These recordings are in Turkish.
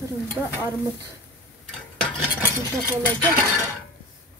Fırında armut. Hoşaf olacak.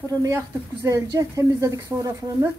Fırını yaktık güzelce. Temizledik sonra fırını.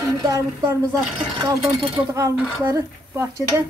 Şimdi de armutlarımızı attık. Daldan topladık armutları bahçeden.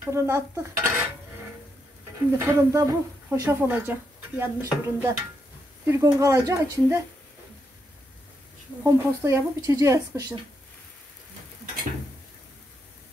Fırına attık. Şimdi fırında bu hoşaf olacak. Yanmış fırında. Bir gün kalacak içinde. Komposta yapıp içeceğiz kışın.